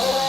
ਖੁਰੀ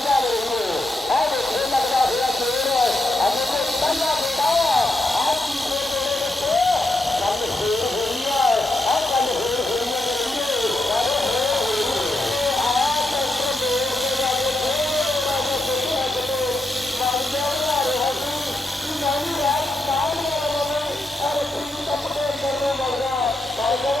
어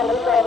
Hallelujah.